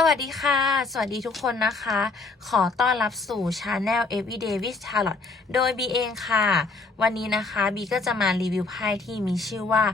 สวัสดีค่ะ สวัสดีทุกคนนะคะ ขอต้อนรับสู่ช anel Everyday with Charlotte โดยบีเองค่ะ วันนี้นะคะบีก็จะมารีวิวไพ่ที่มีชื่อว่า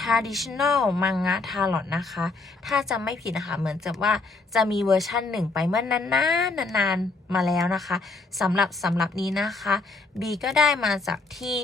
traditional manga tarot นะคะ ถ้าจำไม่ผิดนะคะ เหมือนจะว่าจะมีเวอร์ชั่นหนึ่งไปเมื่อนานๆนานๆมาแล้วนะคะสำหรับสำหรับนี้นะคะบีก็ได้มาจากที่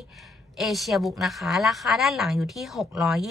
เอเชียบุ๊กนะคะ ราคาด้านหลังอยู่ที่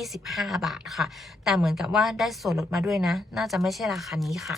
625 บาทค่ะ แต่เหมือนกับว่าได้ส่วนลดมาด้วยนะ น่าจะไม่ใช่ราคานี้ค่ะ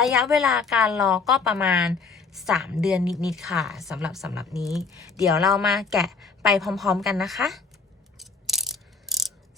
ระยะเวลาการรอก็ประมาณ 3 เดือนนิดๆค่ะสำหรับสำหรับนี้ เดี๋ยวเรามาแกะไปพร้อมๆกันนะคะ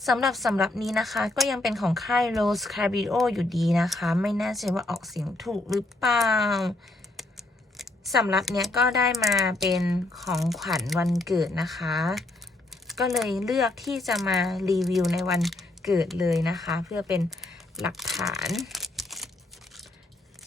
สำหรับสำหรับนี้นะคะก็ยังเป็นของค่าย Rose c a b i o อยู่ดีนะคะ ไม่แน่ใจว่าออกเสียงถูกหรือเปล่าสำหรับเนี้ยก็ได้มาเป็นของขวัญวันเกิดนะคะ ก็เลยเลือกที่จะมารีวิวในวันเกิดเลยนะคะ เพื่อเป็นหลักฐาน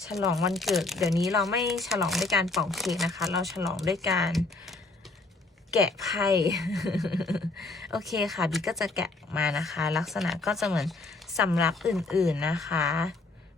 ฉลองวันเกิด เดี๋ยวนี้เราไม่ฉลองด้วยการป่าเค้กนะคะ เราฉลองด้วยการแกะไพ่โอเคค่ะบิ๊กก็จะแกะออกมานะคะ ลักษณะก็จะเหมือนสำรับอื่นๆนะคะ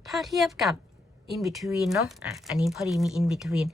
ถ้าเทียบกับ in between เนาะอะ อันนี้พอดีมี in between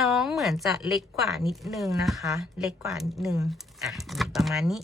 น้องเหมือนจะเล็กกว่านิดนึงนะคะ เล็กกว่านิดนึงอะประมาณนี้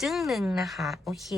จึ้งหนึ่งนะคะ โอเค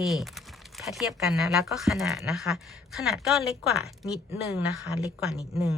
ถ้าเทียบกันนะ แล้วก็ขนาดนะคะ ขนาดก็เล็กกว่านิดนึงนะคะ เล็กกว่านิดนึง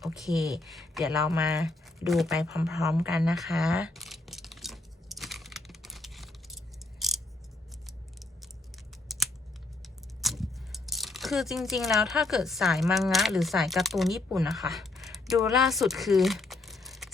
โอเค เดี๋ยวเรามาดูไปพร้อมๆกันนะคะคือจริงๆ แล้วถ้าเกิดสายมังงะ หรือสายการ์ตูนญี่ปุ่นนะคะ ดูล่าสุดคือ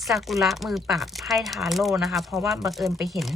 ซากุระมือปราบไพ่ทาโร่นะคะ เพราะว่าบังเอิญไปเห็น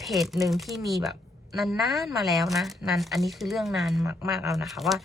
เพจหนึ่งที่มีแบบนานๆมาแล้วนะนานอันนี้คือเรื่องนานมากๆแล้วนะคะว่า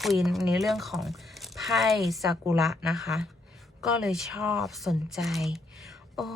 คุยในเรื่องของไพ่ซากุระนะคะ ก็เลยชอบสนใจ โอ้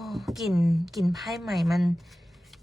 กลิ่นกลิ่นไพ่ใหม่มัน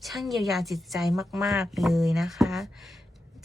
ช่างเยียวยาจิตใจมาก ๆ เลยนะคะ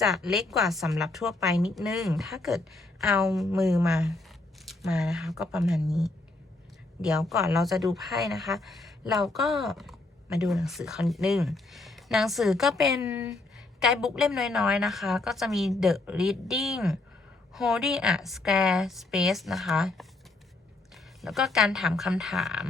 จะเล็กกว่าสำหรับทั่วไปนิดนึง ถ้าเกิดเอามือมา มานะคะ ก็ประมาณนี้ เดี๋ยวก่อนเราจะดูไพ่นะคะ เราก็มาดูหนังสือเขานิดนึงหนังสือก็เป็นไกด์บุ๊กเล่มน้อยๆนะคะ ก็จะมี The Reading Holding a Square Space นะคะ แล้วก็การถามคำถาม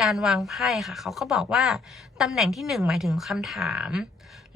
การวางไพ่ค่ะ เขาก็บอกว่าตำแหน่งที่หนึ่งหมายถึงคำถาม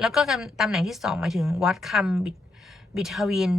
แล้วก็ตำแหน่งที่สองหมายถึง what come between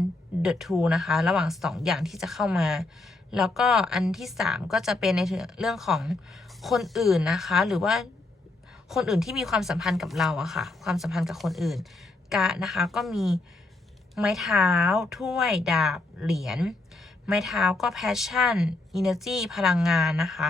the two นะคะ ระหว่างสองอย่างที่จะเข้ามา แล้วก็อันที่สามก็จะเป็นในเรื่องของคนอื่นนะคะ หรือว่าคนอื่นที่มีความสัมพันธ์กับเราอะค่ะ ความสัมพันธ์กับคนอื่นกะนะคะก็มีไม้เท้า ถ้วย ดาบ เหรียญ ไม้เท้าก็ passion energy พลังงานนะคะ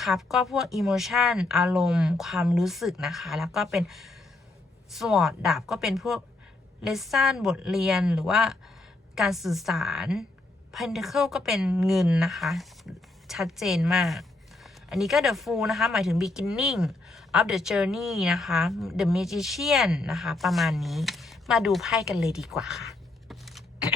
ครับก็พวก emotion อารมณ์ ความรู้สึกนะคะ แล้วก็เป็น sword ดาบก็เป็นพวก lesson บทเรียนหรือว่าการสื่อสาร pentacle ก็เป็นเงินนะคะ ชัดเจนมาก อันนี้ก็ the fool นะคะ หมายถึง beginning of the journey นะคะ the magician นะคะ ประมาณนี้ มาดูไพ่กันเลยดีกว่าค่ะ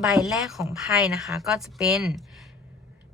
ใบแรกของไพ่นะคะ ก็จะเป็น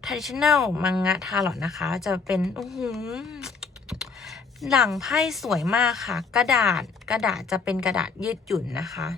traditional มังงะทาลอตนะคะ จะเป็นอู้หูหลังไพ่สวยมากค่ะ กระดาษกระดาษจะเป็นกระดาษยืดหยุ่นนะคะ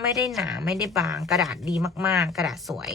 ไม่ได้หนาไม่ได้บางกระดาษดีมากๆ กระดาษสวย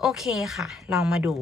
โอเคค่ะ ลองมาดู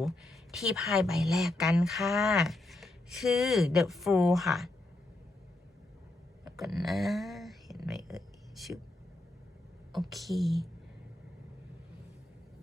ที่ไพ่ใบแรกกันค่ะ คือ the fool ค่ะแล้วกันนะ เห็นไหมเอ่ยชุบโอเค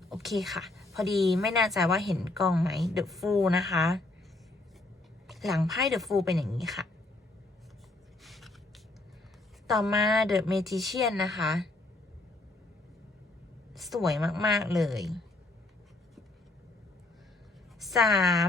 โอเคค่ะ พอดีไม่แน่ใจว่าเห็นกล้องไหม The Fool นะคะ หลังไพ่ The Fool เป็นอย่างนี้ค่ะ ต่อมา The Magician นะคะ สวยมาก ๆ เลยสาม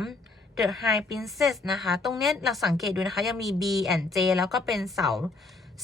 The High Princess นะคะ ตรงเนี้ยเราสังเกตดูนะคะ ยังมี B and J แล้วก็เป็นเสา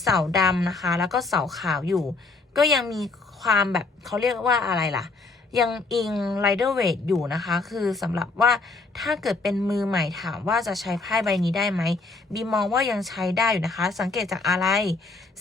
เสาดำนะคะ แล้วก็เสาขาวอยู่ ก็ยังมีความแบบเขาเรียกว่าอะไรล่ะ ยังอิง Rider Weight อยู่นะคะ คือสำหรับว่าถ้าเกิดเป็นมือใหม่ถามว่าจะใช้ไพ่ใบนี้ได้ไหมบีมองว่ายังใช้ได้อยู่นะคะ สังเกตจากอะไร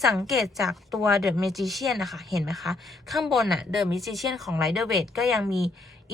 สังเกตจากตัว The Magician นะคะ เห็นไหมคะ ข้างบนอะ The Magician ของ Rider Weight ก็ยังมี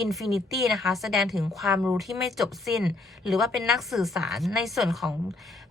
Infinity นะคะ แสดงถึงความรู้ที่ไม่จบสิ้น หรือว่าเป็นนักสื่อสารในส่วนของ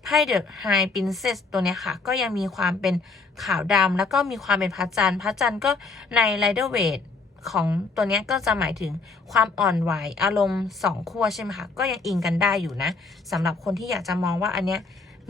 ไพ่ The High Princess ตัวนี้ค่ะ ก็ยังมีความเป็นขาวดำแล้วก็มีความเป็นพระจันทร์พระจันทร์ก็ใน Rider Weight ของตัวนี้ก็จะหมายถึงความอ่อนไหวอารมณ์สองขั้วใช่ไหมคะก็ยังอิงกันได้อยู่นะสำหรับคนที่อยากจะมองว่าอันเนี้ย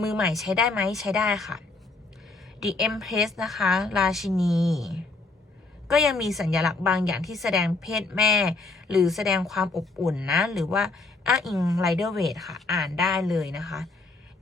มือใหม่ใช้ได้ไหมใช้ได้ค่ะ The Empress นะคะ ราชินี ก็ยังมีสัญลักษณ์บางอย่างที่แสดงเพศแม่ หรือแสดงความอบอุ่นนะ หรือว่าอ้างอิง Rider w a i t ค่ะ อ่านได้เลยนะคะ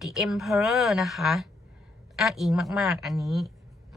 The Emperor นะคะ อ้างอิงมาก ๆ อันนี้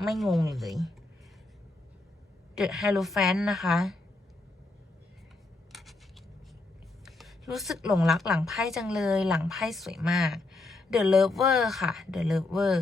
ไม่งงเลย The Hierophant นะคะ รู้สึกหลงรักหลังไพ่จังเลย หลังไพ่สวยมาก The Lover ค่ะ The Lover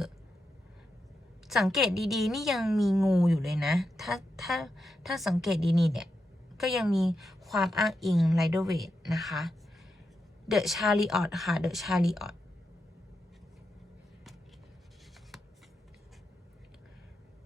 สังเกตดีๆ นี่ยังมีงูอยู่เลยนะ ถ้าถ้าถ้าสังเกตดีๆเนี่ย ก็ยังมีความอ้างอิง Rider Waite นะคะ The Chariot ค่ะ The Chariot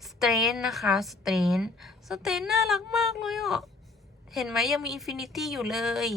Strain นะคะ Strange Strange น่ สเตนน่ารักมากเลยอะ เห็นไหมยังมี Infinity อยู่เลย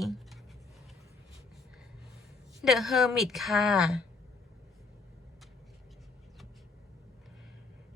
The Hermit ค่ะ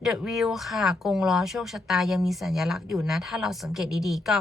The Wheel ค่ะ กงล้อโชคชะตายังมีสัญลักษณ์อยู่นะ ถ้าเราสังเกตดีๆ ก็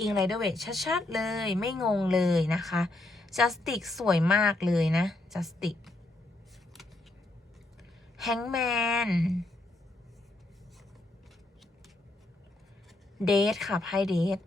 อิงไรเดอร์เวทชัดๆ เลยไม่งงเลยนะคะ Justice สวยมากเลยนะ Justice Hangman เดทค่ะไพ่เดท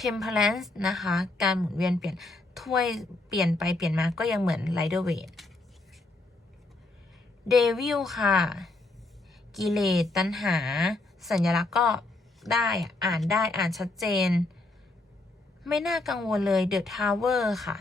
Temperance นะคะ การหมุนเวียนเปลี่ยน ถ้วยเปลี่ยนไปเปลี่ยนมาก็ยังเหมือน Rider Waite เดวิลค่ะ กิเลสตัณหา สัญลักษณ์ก็ได้อะอ่านได้อ่านชัดเจน ไม่น่ากังวลเลยเดอะทาวเวอร์ค่ะ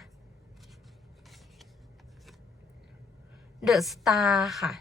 เดอะสตาร์ค่ะ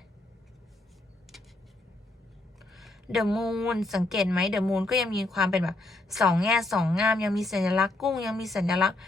เดอะมูนสังเกตไหมเดอะมูนก็ยังมีความเป็นแบบสองแง่สองงาม ยังมีสัญลักษณ์กุ้ง ยังมีสัญลักษณ์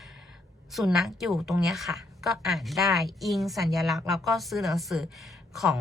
สุนัขอยู่ตรงนี้ค่ะ ก็อ่านได้อิงสัญลักษณ์ แล้วก็ซื้อหนังสือของ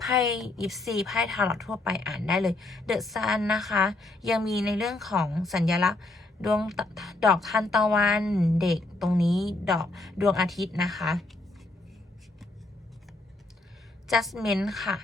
ไพ่ยิปซีไพ่ทาร์ลอตทั่วไปอ่านได้เลยเดอะซันนะคะ ยังมีในเรื่องของสัญลักษณ์ดวงดอกทานตะวันเด็กตรงนี้ดอกดวงอาทิตย์นะคะ Judgment ค่ะ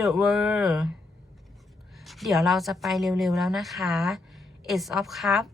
The World เดี๋ยวเราจะไปเร็ว ๆ แล้วนะคะ Ace of Cup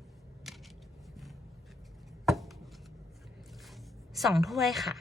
สองถ้วยค่ะ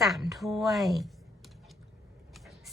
สามถ้วย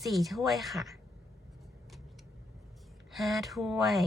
สี่ถ้วยค่ะ ห้าถ้วย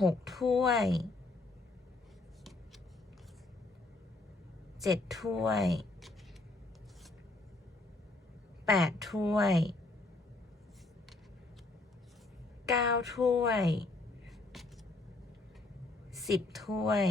หกถ้วย เจ็ดถ้วย แปดถ้วยเก้าถ้วยสิบถ้วย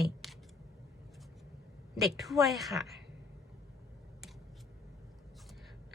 เด็กถ้วยค่ะ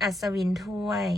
อัศวินถ้วย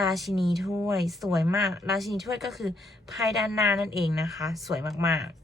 ราชินีถ้วย สวยมาก ราชินีถ้วยก็คือไพ่ด้านหน้านั่นเองนะคะ สวยมากๆ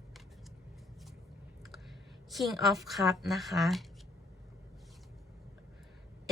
King of Cup นะคะ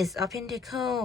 Ace of Pentacle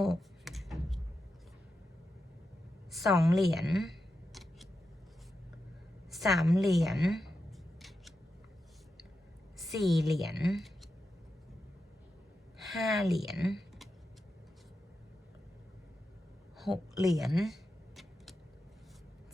สองเหรียญสามเหรียญสี่เหรียญห้าเหรียญหกเหรียญ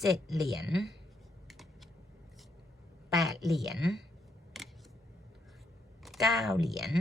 เจ็ดเหรียญแปดเหรียญเก้าเหรียญ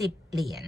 สิบเหรียญ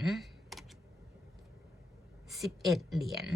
สิบเอ็ดเหรียญ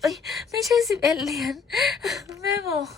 เอ้ยไม่ใช่สิบเอ็ดเหรียญแม่บอก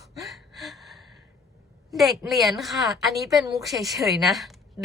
เด็กเหรียญค่ะ อันนี้เป็นมุกเฉยๆนะ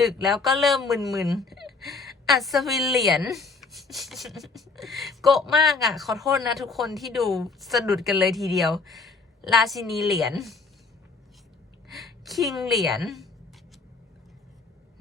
ดึกแล้วก็เริ่มมึนๆ อัศวินเหรียญโกะมากอะ ขอโทษนะทุกคนที่ดูสะดุดกันเลยทีเดียว ราชินีเหรียญคิงเหรียญ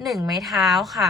หนึ่งไม้เท้าค่ะ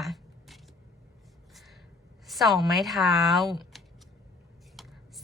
สองไม้เท้า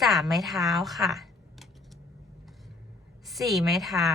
สามไม้เท้าค่ะสี่ไม้เท้า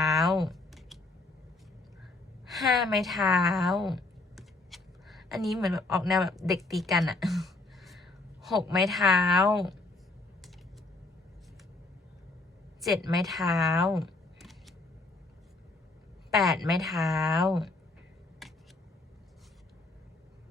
ห้าไม้เท้า อันนี้เหมือนแบบออกแนวแบบเด็กตีกันอะหกไม้เท้าเจ็ดไม้เท้าแปดไม้เท้า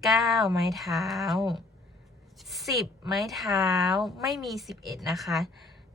เก้าไม้เท้า สิบไม้เท้าไม่มีสิบเอ็ดนะคะ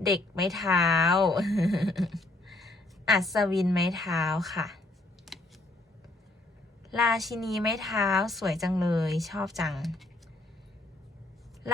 เด็กไม้เท้า อัศวินไม้เท้าค่ะ ราชินีไม้เท้าสวยจังเลยชอบจัง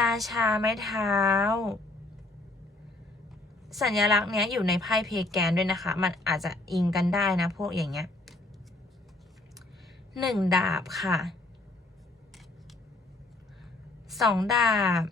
ราชาไม้เท้า สัญลักษณ์เนี้ยอยู่ในไพ่เพแกนด้วยนะคะ มันอาจจะอิงกันได้นะพวกอย่างเงี้ยหนึ่งดาบค่ะ สองดาบ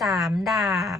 สามดาบ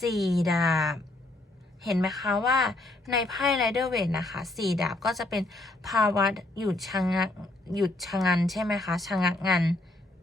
สี่ดาบ เห็นไหมคะว่าในไพ่ไรเดอร์เวทนะคะสี่ดาบก็จะเป็นภาวะหยุดชะงักหยุดชะงันใช่ไหมคะชะงักงัน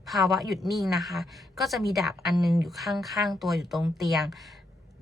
ภาวะหยุดนิ่งนะคะ ก็จะมีดาบอันนึงอยู่ข้างๆตัวอยู่ตรงเตียง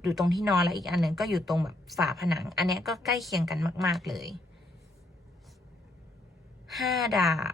อยู่ตรงที่นอนแล้วอีกอันหนึงก็อยู่ตรงแบบฝาผนัง อันนี้ก็ใกล้เคียงกันมาก ๆเลย ห้าดาบ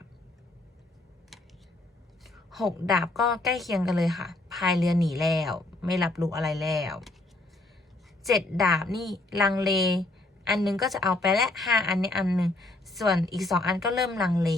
หกดาบก็ใกล้เคียงกันเลยค่ะ พายเรือหนีแล้ว ไม่รับรู้อะไรแล้วเจ็ดดาบนี่ลังเล อันนึงก็จะเอาไปและห้าอันนี้อันหนึงส่วนอีกสองอันก็เริ่มลังเล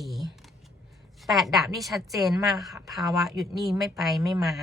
แปดดาบนี่ชัดเจนมากค่ะ ภาวะหยุดนิ่งไม่ไปไม่มา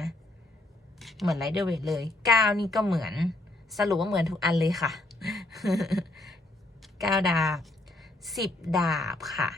เหมือนไรเดอร์เวทเลยเก้านี่ก็เหมือนสรุปว่าเหมือนทุกอันเลยค่ะเก้าดาบสิบดาบค่ะ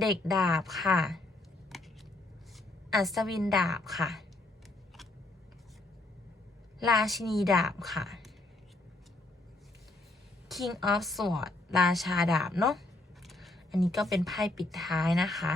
เด็กดาบค่ะ อัศวินดาบค่ะ ราชินีดาบค่ะ King of Sword ราชาดาบเนาะ อันนี้ก็เป็นไพ่ปิดท้ายนะคะ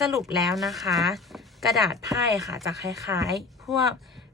สรุปแล้วนะคะ กระดาษไพ่ค่ะจะคล้ายๆ พวก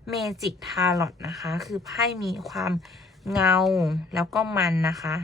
เมจิกทาร์ลอตนะคะ คือไพ่มีความเงาแล้วก็มันนะคะ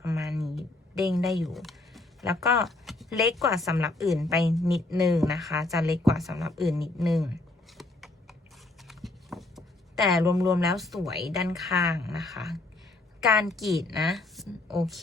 ประมาณนี้เด้งได้อยู่ แล้วก็เล็กกว่าสำหรับอื่นไปนิดนึงนะคะ จะเล็กกว่าสำหรับอื่นนิดนึง แต่รวมๆแล้วสวยด้านข้างนะคะ การกรีดนะ โอเค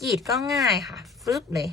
กรีดก็ง่ายค่ะฟึบเลย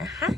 นะคะ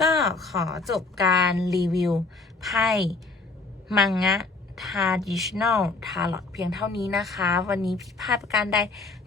ก็ขอจบการรีวิวไพ่ มังงะทาดิชแนลทาลอดเพียงเท่านี้นะคะ วันนี้ผิดพลาดประการใด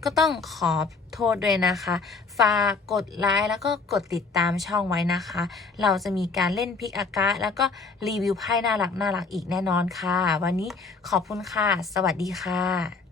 ก็ต้องขอโทษด้วยนะคะ ฝากกดไลค์แล้วก็กดติดตามช่องไว้นะคะ เราจะมีการเล่นพิกอากาแล้วก็รีวิวไพ่น่ารักน่ารักอีกแน่นอนค่ะ วันนี้ขอบคุณค่ะ สวัสดีค่ะ